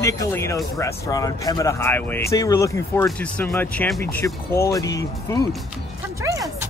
Nicolino's restaurant on Pembina Highway. Say we're looking forward to some uh, championship quality food. Come join us.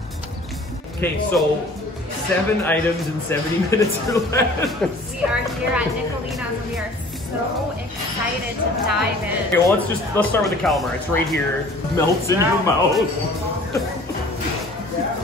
Okay, so seven items in 70 minutes or less. We are here at Nicolino's and we are so excited to dive in. Okay, well let's just let's start with the calamari. It's right here. Melts in your mouth.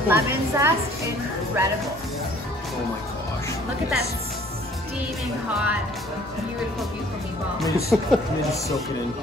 Lemon zest, incredible. Oh my gosh. Look at that steaming hot, beautiful, beautiful meatball. Let me just, let me just soak it in.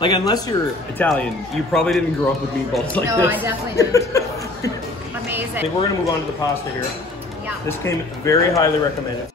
Like unless you're Italian, you probably didn't grow up with meatballs like No, this. I definitely didn't. I think Amazing. we're gonna move on to the pasta here. Yeah. This came very highly recommended.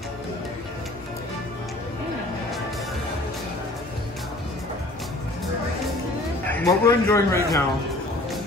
Mm. What we're enjoying right now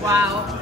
Wow.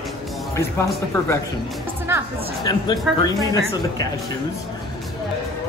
is pasta perfection. Just enough. It's just And the creaminess flavor. of the cashews.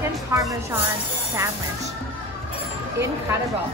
Chicken parmesan sandwich. Incredible.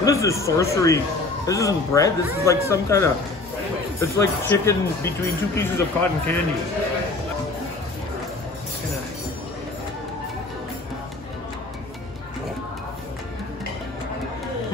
This is sorcery. This isn't bread. This is like some kind of. It's like chicken between two pieces of cotton candy.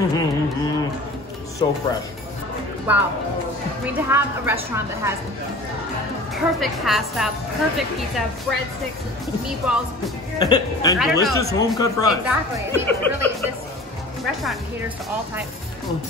so fresh. Wow. We need to have a restaurant that has perfect pasta, perfect pizza, breadsticks, meatballs. and I delicious home cut fries. Exactly. I mean, really, this restaurant caters to all types. Mm.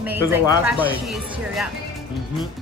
Amazing. last Fresh bite. cheese too, yeah. Mm-hmm.